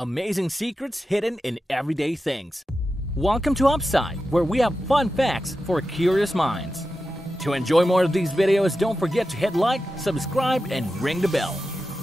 Amazing secrets hidden in everyday things. Welcome to Upside, where we have fun facts for curious minds. To enjoy more of these videos, don't forget to hit like, subscribe, and ring the bell.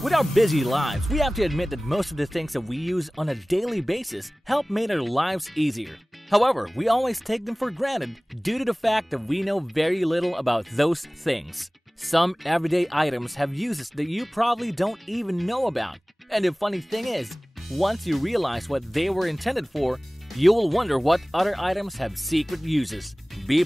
With our busy lives, we have to admit that most of the things that we use on a daily basis help make our lives easier. However, we always take them for granted due to the fact that we know very little about those things. Some everyday items have uses that you probably don't even know about. And the funny thing is, once you realize what they were intended for, you will wonder what other items have secret uses. Be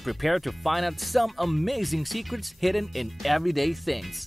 prepared to find out some amazing secrets hidden in everyday things.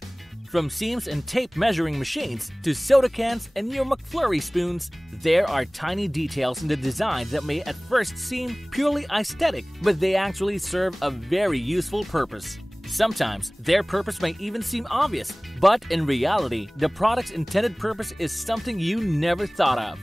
From seams and tape measuring machines to soda cans and your McFlurry spoons, there are tiny details in the design that may at first seem purely aesthetic, but they actually serve a very useful purpose. Sometimes their purpose may even seem obvious, but in reality, the product's intended purpose is something you never thought of.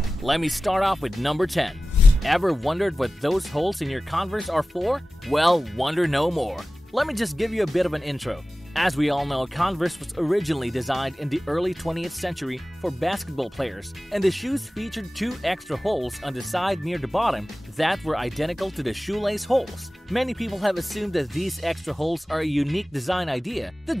Let me start off with number 10. Ever wondered what those holes in your Converse are for? Well, wonder no more. Let me just give you a bit of an intro. As we all know, Converse was originally designed in the early 20th century for basketball players, and the shoes featured two extra holes on the side near the bottom that were identical to the shoelace holes. Many people have assumed that these extra holes are a unique design idea that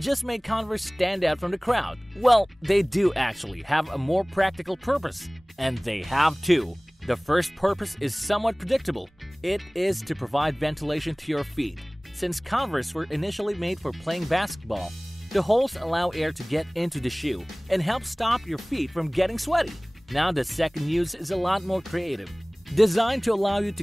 just made Converse stand out from the crowd. Well, they do actually have a more practical purpose, and they have two. The first purpose is somewhat predictable. It is to provide ventilation to your feet. Since Converse were initially made for playing basketball, the holes allow air to get into the shoe and help stop your feet from getting sweaty. Now, the second use is a lot more creative. Designed to allow you to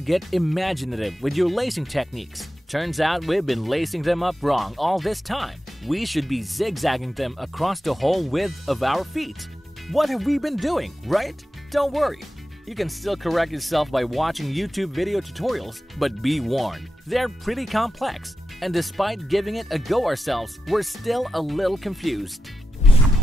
get imaginative with your lacing techniques. Turns out we've been lacing them up wrong all this time. We should be zigzagging them across the whole width of our feet. What have we been doing, right? Don't worry, you can still correct yourself by watching YouTube video tutorials, but be warned, they're pretty complex, and despite giving it a go ourselves, we're still a little confused.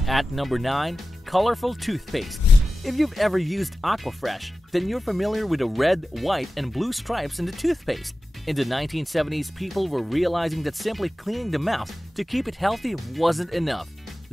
At number 9, colorful toothpaste. If you've ever used Aquafresh, then you're familiar with the red, white, and blue stripes in the toothpaste. In the 1970s, people were realizing that simply cleaning the mouth to keep it healthy wasn't enough.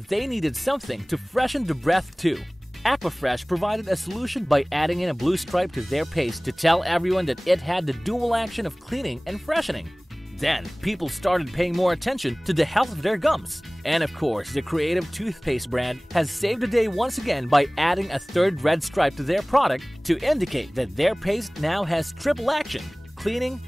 They needed something to freshen the breath too. Aquafresh provided a solution by adding in a blue stripe to their paste to tell everyone that it had the dual action of cleaning and freshening. Then, people started paying more attention to the health of their gums. And of course, the creative toothpaste brand has saved the day once again by adding a third red stripe to their product to indicate that their paste now has triple action cleaning,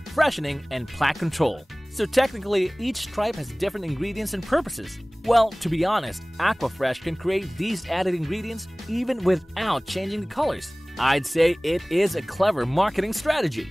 freshening, and plaque control. So technically, each stripe has different ingredients and purposes. Well, to be honest, Aquafresh can create these added ingredients even without changing the colors. I'd say it is a clever marketing strategy.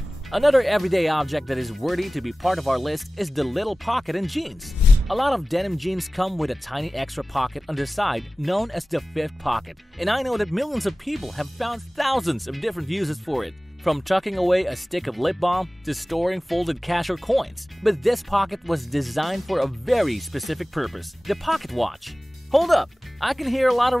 Another everyday object that is worthy to be part of our list is the little pocket in jeans. A lot of denim jeans come with a tiny extra pocket on the side known as the fifth pocket, and I know that millions of people have found thousands of different uses for it from tucking away a stick of lip balm to storing folded cash or coins. But this pocket was designed for a very specific purpose the pocket watch. Hold up, I can hear a lot of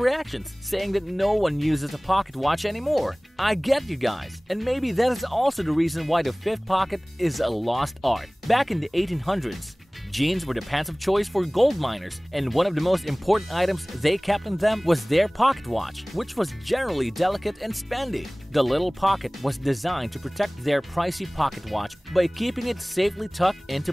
reactions saying that no one uses a pocket watch anymore. I get you guys, and maybe that is also the reason why the fifth pocket is a lost art. Back in the 1800s, Jeans were the pants of choice for gold miners, and one of the most important items they kept in them was their pocket watch, which was generally delicate and spendy. The little pocket was designed to protect their pricey pocket watch by keeping it safely tucked into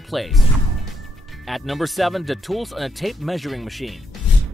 place. At number 7, the tools on a tape measuring machine.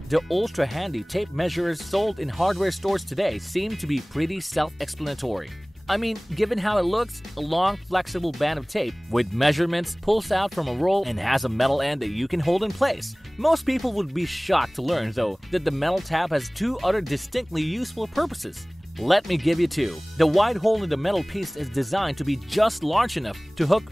The ultra handy tape measurers sold in hardware stores today seem to be pretty self explanatory. I mean, given how it looks, a long, flexible band of tape with measurements pulls out from a roll and has a metal end that you can hold in place. Most people would be shocked to learn, though, that the metal tab has two other distinctly useful purposes. Let me give you two. The wide hole in the metal piece is designed to be just large enough to hook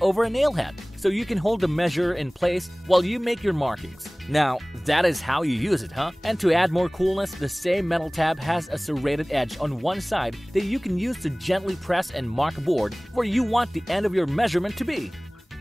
over a nail head, so you can hold the measure in place while you make your markings. Now, that is how you use it, huh? And to add more coolness, the same metal tab has a serrated edge on one side that you can use to gently press and mark a board where you want the end of your measurement to be.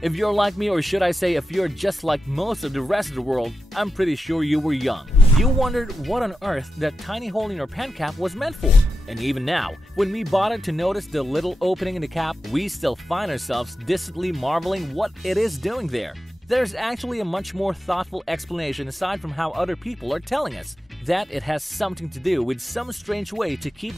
If you're like me, or should I say, if you're just like most of the rest of the world, I'm pretty sure you were young. You wondered what on earth that tiny hole in your pen cap was meant for. And even now, when we bothered to notice the little opening in the cap, we still find ourselves distantly marveling what it is doing there. There's actually a much more thoughtful explanation aside from how other people are telling us. that it has something to do with some strange way to keep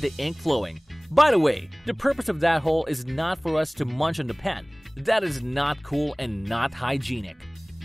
the ink flowing. By the way, the purpose of that hole is not for us to munch on the pen. That is not cool and not hygienic.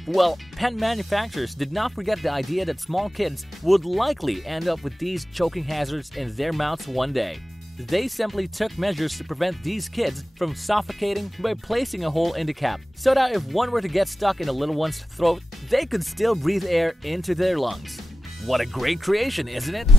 Well, pen manufacturers did not forget the idea that small kids would likely end up with these choking hazards in their mouths one day. They simply took measures to prevent these kids from suffocating by placing a hole in the cap, so that if one were to get stuck in a little one's throat, they could still breathe air into their lungs. What a great creation, isn't it?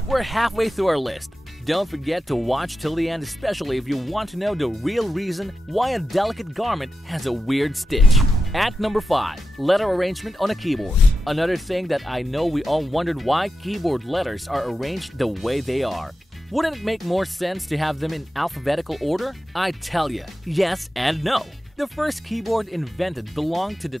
We're halfway through our list. Don't forget to watch till the end, especially if you want to know the real reason why a delicate garment has a weird stitch. At number 5, letter arrangement on a keyboard. Another thing that I know we all wondered why keyboard letters are arranged the way they are. Wouldn't it make more sense to have them in alphabetical order? I tell you, yes and no. The first keyboard invented belonged to the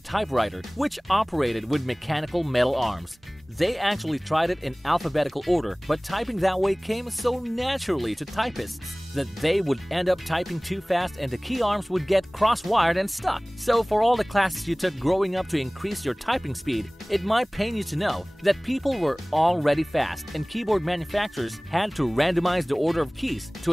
typewriter, which operated with mechanical metal arms. They actually tried it in alphabetical order, but typing that way came so naturally to typists that they would end up typing too fast and the key arms would get cross-wired and stuck. So for all the classes you took growing up to increase your typing speed, it might pain you to know that people were already fast and keyboard manufacturers had to randomize the order of keys to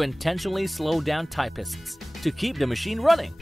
intentionally slow down typists to keep the machine running.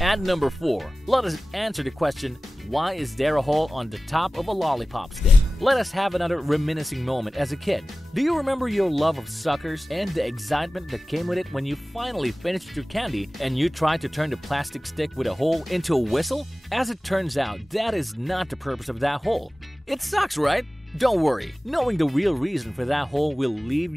At number 4, let us answer the question, why is there a hole on the top of a lollipop stick? Let us have another reminiscing moment as a kid. Do you remember your love of suckers and the excitement that came with it when you finally finished your candy and you tried to turn the plastic stick with a hole into a whistle? As it turns out, that is not the purpose of that hole. It sucks, right? Don't worry, knowing the real reason for that hole will leave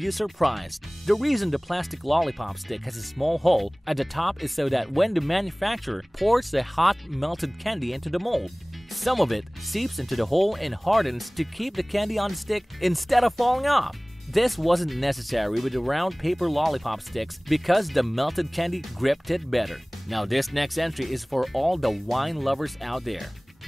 you surprised. The reason the plastic lollipop stick has a small hole at the top is so that when the manufacturer pours the hot melted candy into the mold, some of it seeps into the hole and hardens to keep the candy on the stick instead of falling off. This wasn't necessary with the round paper lollipop sticks because the melted candy gripped it better. Now this next entry is for all the wine lovers out there.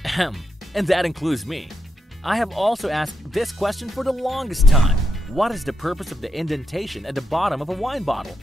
Ahem, and that includes me. I have also asked this question for the longest time. What is the purpose of the indentation at the bottom of a wine bottle?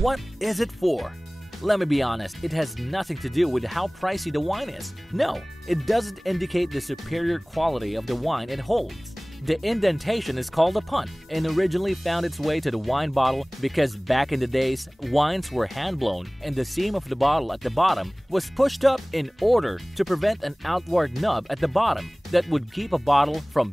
What is it for? Let me be honest, it has nothing to do with how pricey the wine is. No, it doesn't indicate the superior quality of the wine it holds. The indentation is called a punt and originally found its way to the wine bottle because back in the days, wines were hand blown and the seam of the bottle at the bottom was pushed up in order to prevent an outward nub at the bottom that would keep a bottle from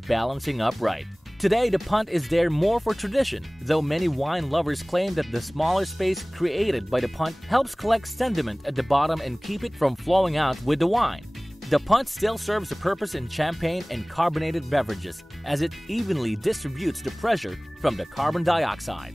balancing upright. Today, the punt is there more for tradition, though many wine lovers claim that the smaller space created by the punt helps collect sediment at the bottom and keep it from flowing out with the wine. The punt still serves a purpose in champagne and carbonated beverages, as it evenly distributes the pressure from the carbon dioxide.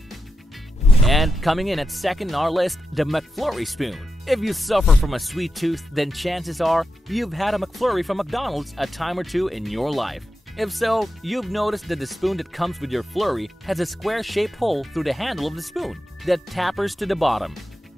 And coming in at second on our list, the McFlurry spoon. If you suffer from a sweet tooth, then chances are you've had a McFlurry from McDonald's a time or two in your life. If so, you've noticed that the spoon that comes with your flurry has a square-shaped hole through the handle of the spoon that tapers to the bottom.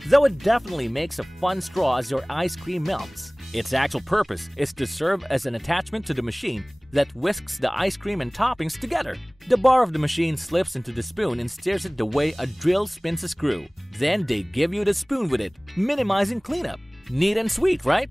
Though it definitely makes a fun straw as your ice cream melts, its actual purpose is to serve as an attachment to the machine that whisks the ice cream and toppings together. The bar of the machine slips into the spoon and steers it the way a drill spins a screw. Then they give you the spoon with it, minimizing cleanup. Neat and sweet, right?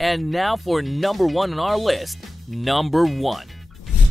And now for number one on our list. Number one.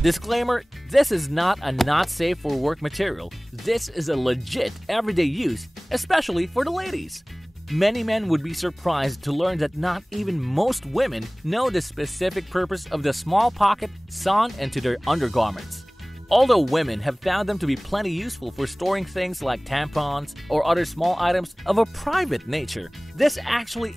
Disclaimer this is not a not safe for work material. This is a legit everyday use, especially for the ladies. Many men would be surprised to learn that not even most women know the specific purpose of the small pocket sewn into their undergarments. Although women have found them to be plenty useful for storing things like tampons or other small items of a private nature, this actually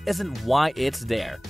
isn't why it's there.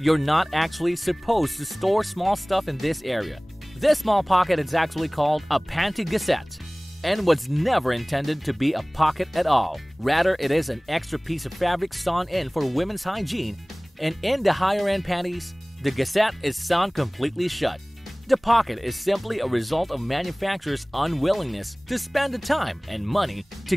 You're not actually supposed to store small stuff in this area. This small pocket is actually called a panty gusset and was never intended to be a pocket at all. Rather, it is an extra piece of fabric sewn in for women's hygiene, and in the higher end panties, the gusset is sewn completely shut. The pocket is simply a result of manufacturers' unwillingness to spend the time and money to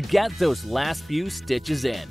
get those last few stitches in.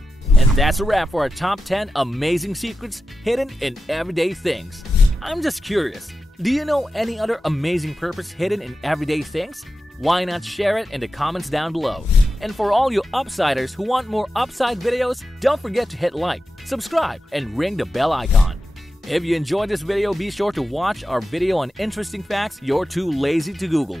And that's a wrap for our top 10 amazing secrets hidden in everyday things. I'm just curious, do you know any other amazing purpose hidden in everyday things? why not share it in the comments down below? And for all you upsiders who want more upside videos, don't forget to hit like, subscribe, and ring the bell icon. If you enjoyed this video, be sure to watch our video on interesting facts you're too lazy to Google.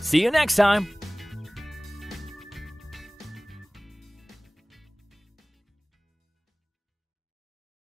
See you next time.